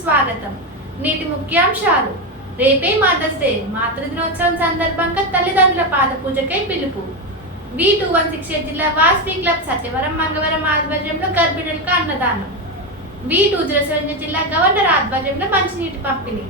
స్వాగతం. నేటి ముఖ్యాంశాలు. రేపే మదర్స్ డే మాతృదినోత్సవం సందర్భంగా తల్లిదండ్రుల పాద పూజకై పిలుపు. V two one six eight జిల్లా వాస్వి క్లబ్ సత్యవరం మంగవరం ఆధ్వర్యంలో గర్భిణులకు అన్నదానం. వి టూ జీరో సెవెన్ జిల్లా గవర్నర్ ఆధ్వర్యంలో మంచినీటి పంపిణీ.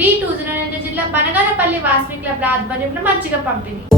వి టూ జీరో నైన్ జిల్లా బనగానపల్లి వాస్వి క్లబ్ ఆధ్వర్యంలో మజ్జిగ పంపిణీ.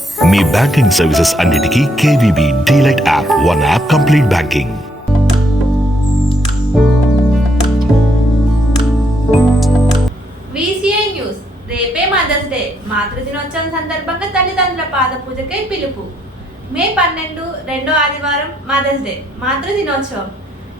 మీ బ్యాంకింగ్ సర్వీసెస్ అన్నిటికీ KVB DLite app. One app complete banking VCI news రేపే మదర్స్ డే మాతృదినోత్సవం సందర్భంగా తల్లిదండ్రుల పాద పూజకై పిలుపు. మే పన్నెండు రెండో ఆదివారం మదర్స్ డే మాతృ దినోత్సవం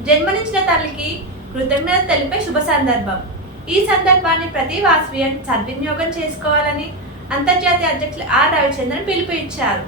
జన్మనిచ్చిన తల్లికి కృతజ్ఞత తెలిపే శుభ సందర్భం. ఈ సందర్భాన్ని ప్రతి వాస్వియన్ సద్వినియోగం చేసుకోవాలని అంతర్జాతీయ అధ్యక్షులు ఆర్ రవిచంద్రన్ పిలుపు ఇచ్చారు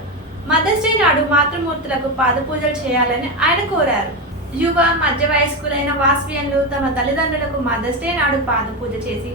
మదర్స్ డే నాడు మాతృమూర్తులకు పాదపూజలు చేయాలని ఆయన కోరారు. యువ మధ్య వయస్కులైన వాస్వియన్లు తమ తల్లిదండ్రులకు మదర్స్ డే నాడు పాదపూజ చేసి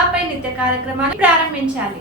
ఆపై నిత్య కార్యక్రమాన్ని ప్రారంభించాలి.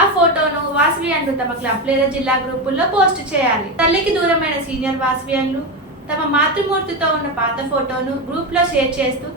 ఆ ఫోటోను వాస్వియన్లు తమ క్లబ్ లేదా జిల్లా గ్రూపుల్లో పోస్ట్ చేయాలి. తల్లికి దూరమైన సీనియర్ వాస్వియన్లు తమ మాతృమూర్తితో ఉన్న పాత ఫోటోను గ్రూప్లో షేర్ చేస్తూ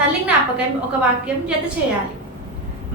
తల్లి జ్ఞాపకం ఒక వాక్యం జత చేయాలి.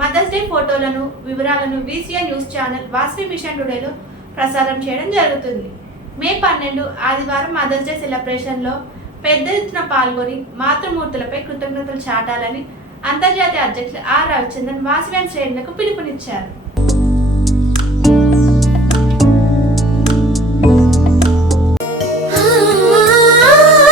మదర్స్ డే ఫోటోలను వివరాలను VCI news channel Vasavi mission టుడేలో ప్రసారం చేయడం జరుగుతుంది. మే పన్నెండు ఆదివారం మదర్స్ డే సెలబ్రేషన్లో పెద్ద ఎత్తున పాల్గొని మాతృమూర్తులపై కృతజ్ఞతలు చాటాలని అంతర్జాతీయ అధ్యక్షులు ఆర్ రవిచంద్రన్ వాసవి శ్రేణులకు పిలుపునిచ్చారు.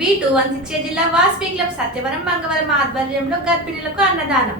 News two one six జిల్లా వాస్వి క్లబ్ సత్యవరం మంగవరం ఆధ్వర్యంలో గర్భిణులకు అన్నదానం.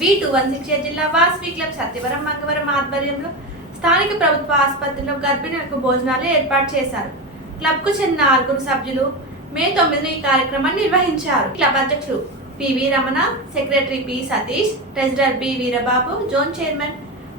వి టూ వన్ సిక్స్ జిల్లా వాస్వి క్లబ్ సత్యవరం మంగవరం ఆధ్వర్యంలో స్థానిక ప్రభుత్వ ఆసుపత్రిలో గర్భిణులకు భోజనాలు ఏర్పాటు చేశారు. క్లబ్కు చెందిన నాలుగురు సభ్యులు మే తొమ్మిదిన ఈ కార్యక్రమాన్ని నిర్వహించారు. క్లబ్ అధ్యక్షులు P V Ramana secretary P Satish treasurer B Veerababu zone chairman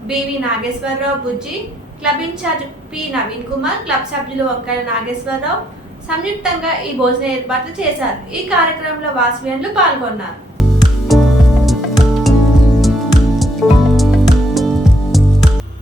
B V Nageswararao Bujji club in charge P Naveen Kumar club సభ్యులు ఒక్కల నాగేశ్వరరావు సంయుక్తంగా ఈ భోజన ఏర్పాట్లు చేశారు. ఈ కార్యక్రమంలో వాసవ్యులు పాల్గొన్నారు.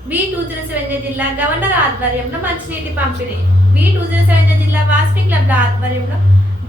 వి టూ జీరో సెవెన్ జిల్లా గవర్నర్ ఆధ్వర్యంలో మంచినీటి పంపిణీ. వి టూ జీరో సెవెన్ జిల్లా వాస్వి క్లబ్ల ఆధ్వర్యంలో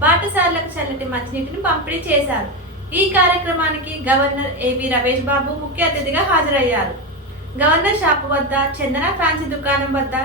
బాటసార్లకు చల్లటి మంచినీటిని పంపిణీ చేశారు. ఈ కార్యక్రమానికి గవర్నర్ ఏవి రమేష్ బాబు ముఖ్య అతిథిగా హాజరయ్యారు. గవర్నర్ షాపు వద్ద చందన ఫ్యాన్సీ దుకాణం వద్ద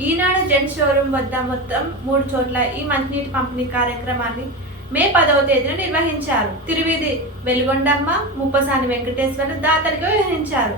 ఈనాడు జెంట్ షోరూమ్ వద్ద మొత్తం మూడు చోట్ల ఈ మంచినీటి పంపిణీ కార్యక్రమాన్ని మే పదవ తేదీన నిర్వహించారు. తిరువిధి వెలుగొండమ్మ ముప్పసాని వెంకటేశ్వర దాతలుగా వ్యవహరించారు.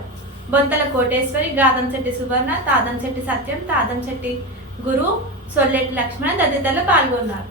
బొంతల కోటేశ్వరి గాదంశెట్టి సువర్ణ తాదంశెట్టి సత్యం తాదంశెట్టి గురు సొల్లెట్టి లక్ష్మణ తదితరులు పాల్గొన్నారు.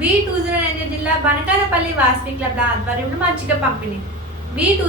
వి టూ జీరో జిల్లా బనకానపల్లి వాస్వి క్లబ్ ఆధ్వర్యంలో మజ్జిగ పంపిణీ. వి టూ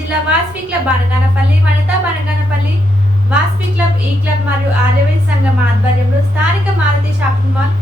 జిల్లా వాస్వి క్లబ్ బనగానపల్లి వనితా బనగానపల్లి వాస్పీ క్లబ్ ఈ క్లబ్ మరియు ఆర్యవేద సంఘం ఆధ్వర్యంలో స్థానిక మారుతి షాపింగ్ మాల్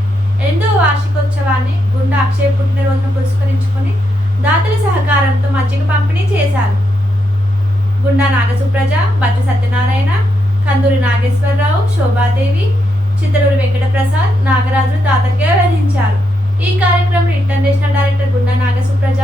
ఎనిమిదవ వార్షికోత్సవాన్ని గుండా అక్షయ పుట్టినరోజును పురస్కరించుకొని దాతల సహకారంతో మజ్జిగ పంపిణీ చేశారు. గుండా నాగసుప్రజ బట్టి సత్యనారాయణ కందూరి నాగేశ్వరరావు శోభాదేవి చిత్తలూరి వెంకటప్రసాద్ నాగరాజు దాతలుగా వ్యవహరించారు ఈ కార్యక్రమంలో international director Gunda Nagasupraja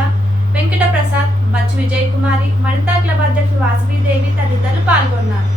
Venkata Prasad Machchu Vijay Kumari Vanitha club అధ్యక్షులు వాసవీదేవి తదితరులు పాల్గొన్నారు.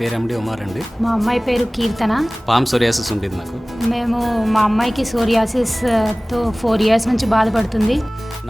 పేరు ఎండి ఉమార్ అండి. మా అమ్మాయి పేరు కీర్తన. పామ్ సోరియాసిస్ ఉంటుంది నాకు మేము మా అమ్మాయికి సోరియాసిస్తో ఫోర్ ఇయర్స్ నుంచి బాధపడుతుంది.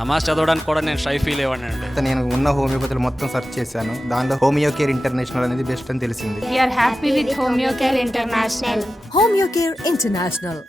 నమాజ్ చదవడానికి కూడా నేను షై ఫీల్ అయ్యానండి నేను ఉన్న హోమియోపతులు మొత్తం సెర్చ్ చేశాను. దానిలో హోమియో కేర్ ఇంటర్నేషనల్ అనేది బెస్ట్ అని తెలిసింది. We are happy with homeo care international homeo care international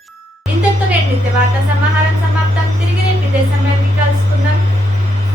ఇంతటితో నేటి నిత్య వార్త సమాహారం సమాప్తం. తిరిగి రేపు విదేశంలో కలుసుకుందాం.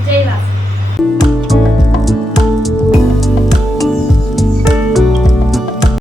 జైవాసం